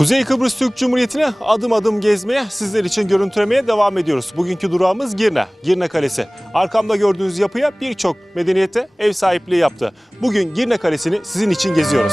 Kuzey Kıbrıs Türk Cumhuriyeti'ni adım adım gezmeye, sizler için görüntülemeye devam ediyoruz. Bugünkü durağımız Girne, Girne Kalesi. Arkamda gördüğünüz yapıya birçok medeniyete ev sahipliği yaptı. Bugün Girne Kalesi'ni sizin için geziyoruz.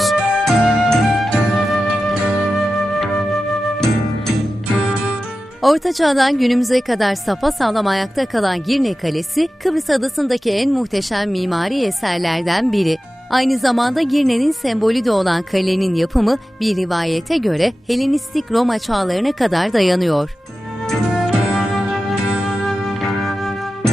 Orta Çağ'dan günümüze kadar sapasağlam ayakta kalan Girne Kalesi, Kıbrıs adasındaki en muhteşem mimari eserlerden biri. Aynı zamanda Girne'nin sembolü de olan kalenin yapımı bir rivayete göre Helenistik Roma çağlarına kadar dayanıyor.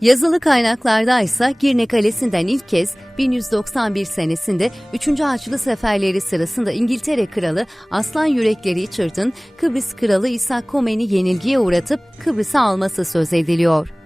Yazılı kaynaklarda ise Girne Kalesi'nden ilk kez 1191 senesinde 3. Haçlı seferleri sırasında İngiltere Kralı Aslan Yürekleri Richard'ın Kıbrıs Kralı İsa Komen'i yenilgiye uğratıp Kıbrıs'ı alması söz ediliyor.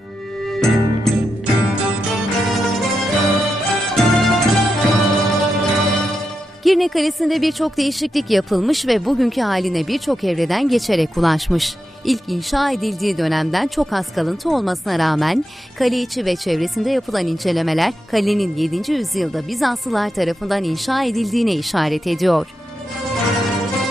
Girne Kalesi'nde birçok değişiklik yapılmış ve bugünkü haline birçok evreden geçerek ulaşmış. İlk inşa edildiği dönemden çok az kalıntı olmasına rağmen kale içi ve çevresinde yapılan incelemeler kalenin 7. yüzyılda Bizanslılar tarafından inşa edildiğine işaret ediyor.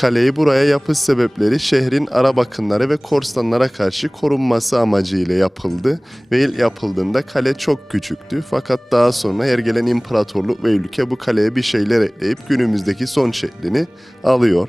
Kaleyi buraya yapış sebepleri şehrin Arap akınları ve korsanlara karşı korunması amacıyla yapıldı ve ilk yapıldığında kale çok küçüktü fakat daha sonra her gelen imparatorluk ve ülke bu kaleye bir şeyler ekleyip günümüzdeki son şeklini alıyor.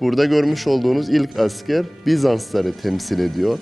Burada görmüş olduğunuz ilk asker Bizansları temsil ediyor.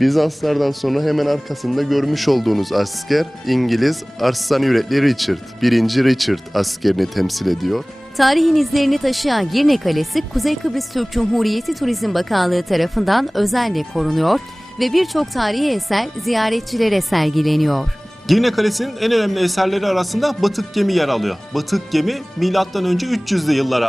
Bizanslardan sonra hemen arkasında görmüş olduğunuz asker İngiliz Arslan Yürekli Richard, 1. Richard askerini temsil ediyor. Tarihin izlerini taşıyan Girne Kalesi, Kuzey Kıbrıs Türk Cumhuriyeti Turizm Bakanlığı tarafından özenle korunuyor ve birçok tarihi eser ziyaretçilere sergileniyor. Girne Kalesi'nin en önemli eserleri arasında batık gemi yer alıyor. Batık gemi milattan önce 300'lü yıllara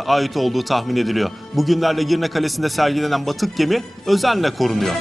ait olduğu tahmin ediliyor. Bugünlerde Girne Kalesi'nde sergilenen batık gemi özenle korunuyor.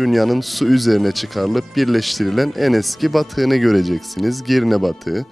Dünyanın su üzerine çıkarılıp birleştirilen en eski batığını göreceksiniz. Girne batığı.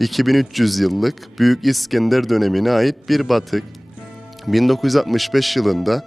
2300 yıllık Büyük İskender dönemine ait bir batık. 1965 yılında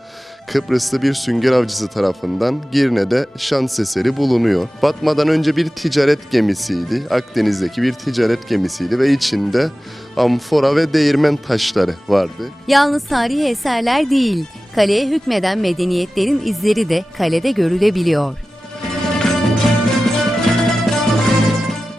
Kıbrıslı bir sünger avcısı tarafından Girne'de şans eseri bulunuyor. Batmadan önce bir ticaret gemisiydi. Akdeniz'deki bir ticaret gemisiydi ve içinde amfora ve değirmen taşları vardı. Yalnız tarihi eserler değil, kaleye hükmeden medeniyetlerin izleri de kalede görülebiliyor.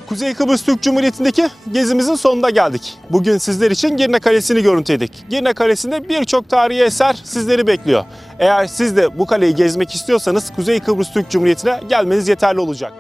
Kuzey Kıbrıs Türk Cumhuriyeti'ndeki gezimizin sonuna geldik. Bugün sizler için Girne Kalesi'ni görüntüledik. Girne Kalesi'nde birçok tarihi eser sizleri bekliyor. Eğer siz de bu kaleyi gezmek istiyorsanız Kuzey Kıbrıs Türk Cumhuriyeti'ne gelmeniz yeterli olacak.